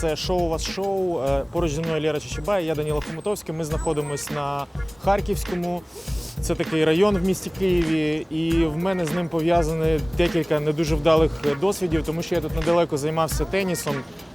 Це шоу вас шоу. Е, Поруч зі мною Лєра Чечебай, я Даніло Хомутовський. Ми знаходимося на Харківському. Це такий район в місті Києві, і в мене з ним пов'язані декілька не дуже вдалих досвідів, тому що я тут недалеко займався тенісом.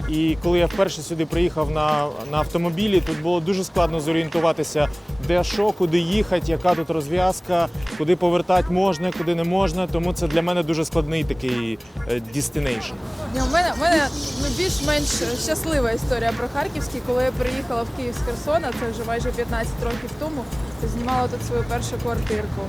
І коли я вперше сюди приїхав на, на автомобілі, тут було дуже складно зорієнтуватися, де що, куди їхати, яка тут розв'язка, куди повертати можна, куди не можна. Тому це для мене дуже складний такий е, destination. Ні, У мене, у мене ну, більш-менш щаслива історія про Харківський. Коли я приїхала в Київ з Херсона, це вже майже 15 років тому, то знімала тут свою першу квартирку.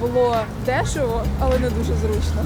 Було дешево, але не дуже зручно.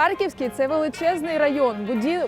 Харківський це величезний район.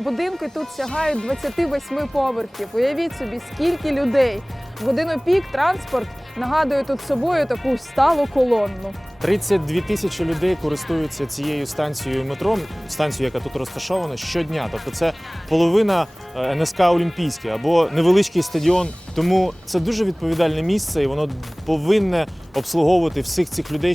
Будинки тут сягають 28 поверхів. Уявіть собі, скільки людей. В годину пік транспорт нагадує тут собою таку сталу колонну. 32 тисячі людей користуються цією станцією метро, станцією, яка тут розташована, щодня. Тобто це половина е, НСК Олімпійський або невеличкий стадіон. Тому це дуже відповідальне місце, і воно повинне обслуговувати всіх цих людей,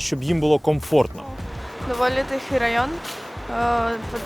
щоб їм було комфортно. Доволі тихий район. Е, по-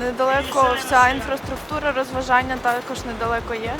Недалеко вся інфраструктура, розважання також недалеко є.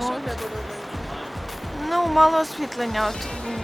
Ну, ну мало освітлення. От, м,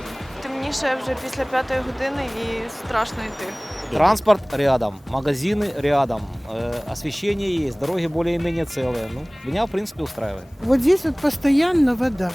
темніше вже після п'ятої години і страшно йти. Транспорт рядом, магазины рядом, э, освещение есть, дороги более-менее целые. Ну, меня, в принципе, устраивает. Вот здесь вот постоянно вода,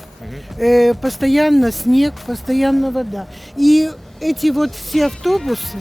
э, постоянно снег, постоянно вода. И эти вот все автобусы,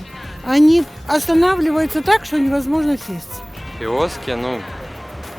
они останавливаются так, что невозможно сесть. Киоски, ну,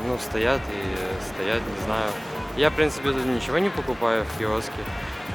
ну, стоят и э, стоят, не знаю. Я, в принципе, тут ничего не покупаю в киоске,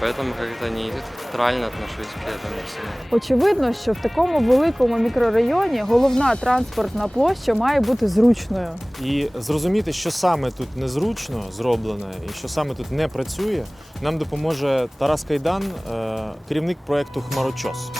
поэтому как-то нейтрально отношусь к этому всему. Очевидно, що в такому великому мікрорайоні головна транспортна площа має бути зручною. І зрозуміти, що саме тут незручно зроблено і що саме тут не працює, нам допоможе Тарас Кайдан, е, керівник проекту Хмарочос.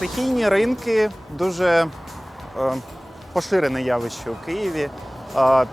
Стихійні ринки дуже е, поширене явище у Києві. Е,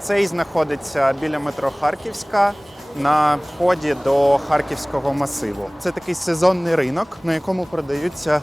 цей знаходиться біля метро Харківська на вході до Харківського масиву. Це такий сезонний ринок, на якому продаються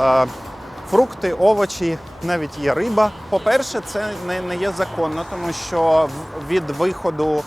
е, фрукти, овочі, навіть є риба. По-перше, це не, є законно, тому що від виходу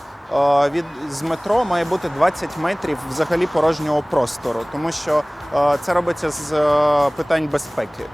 від з метро має бути 20 метрів взагалі порожнього простору, тому що е, це робиться з е, питань безпеки.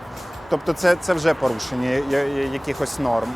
Тобто, це, це вже порушення якихось норм.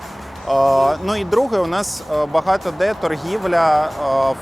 Е, Ну і друге, у нас е, багато де торгівля е,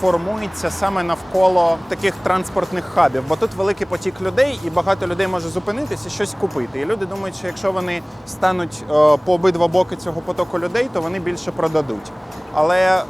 формується саме навколо таких транспортних хабів, бо тут великий потік людей, і багато людей може зупинитися і щось купити. І люди думають, що якщо вони стануть е, по обидва боки цього потоку людей, то вони більше продадуть. Але е,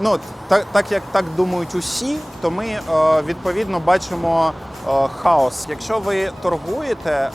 ну, так, так як так думають усі, то ми е, відповідно бачимо е, хаос. Якщо ви торгуєте,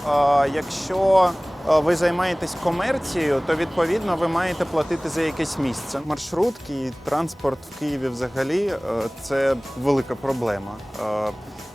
якщо ви займаєтесь комерцією, то відповідно ви маєте платити за якесь місце. Маршрутки і транспорт в Києві взагалі це велика проблема.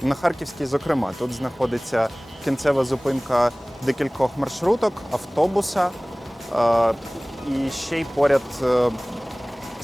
На Харківській, зокрема, тут знаходиться кінцева зупинка декількох маршруток, автобуса і ще й поряд.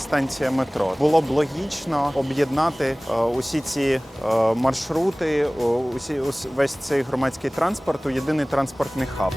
Е, Станція метро було б логічно об'єднати е, усі ці е, маршрути, усі весь цей громадський транспорт у єдиний транспортний хаб.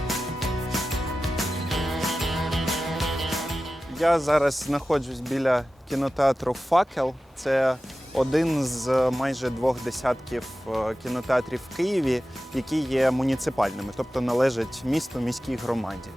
Я зараз знаходжусь біля кінотеатру Факел. Це один з майже двох десятків е, кінотеатрів в Києві, які є муніципальними, тобто належать місту міській громаді.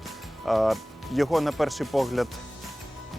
Е, Його на перший погляд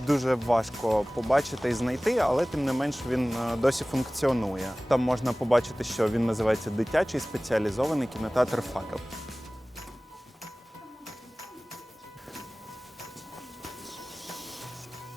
дуже важко побачити і знайти, але тим не менш він е, досі функціонує. Там можна побачити, що він називається дитячий спеціалізований кінотеатр Факел.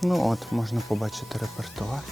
Ну от, можна побачити репертуар.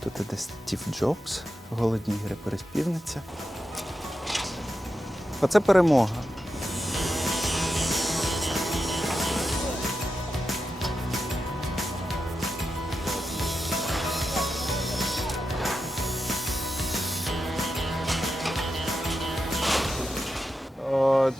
Тут іде Стів Джобс, голодні ігри переспівниця. Оце перемога.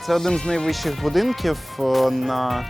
Це один з найвищих будинків е, на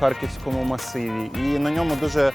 Харківському масиві, і на ньому дуже е,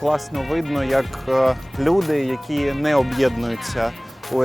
класно видно, як е, люди, які не об'єднуються у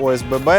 ОСББ,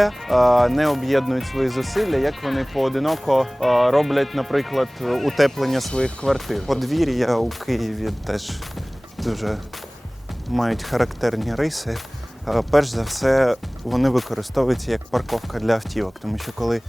не об'єднують свої зусилля, як вони поодиноко роблять, наприклад, утеплення своїх квартир. Подвір'я у Києві теж дуже мають характерні риси. Перш за все, вони використовуються як парковка для автівок, тому що коли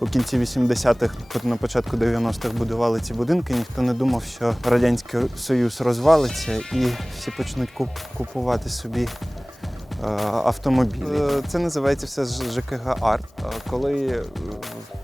у кінці 80-х, на початку 90-х будували ці будинки, ніхто не думав, що Радянський Союз розвалиться і всі почнуть куп- купувати собі е, автомобілі. Е, Це називається все ЖКГ Арт. Е, Коли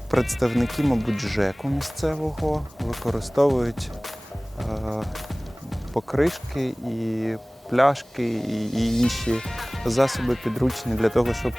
представники, мабуть, ЖЕКу місцевого використовують покришки і пляшки і інші засоби підручні для того, щоб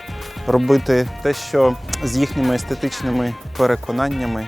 робити те, що з їхніми естетичними переконаннями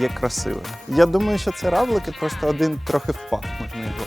є красивим. Я думаю, що це равлики, просто один трохи впав. Можна його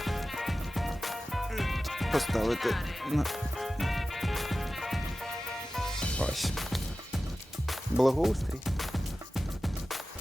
поставити на. Ось. Благоустрій.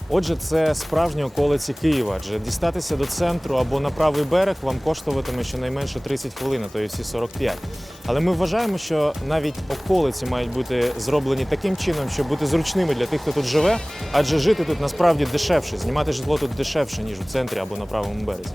Отже, це справжні околиці Києва. Адже дістатися до центру або на правий берег вам коштуватиме щонайменше 30 хвилин, а то і всі 45. Але ми вважаємо, що навіть околиці мають бути зроблені таким чином, щоб бути зручними для тих, хто тут живе, адже жити тут насправді дешевше, знімати житло тут дешевше, ніж у центрі або на правому березі.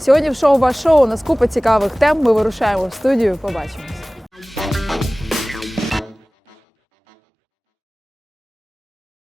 Сьогодні в шоу ваш шоу у нас купа цікавих тем. Ми вирушаємо в студію. Побачимось.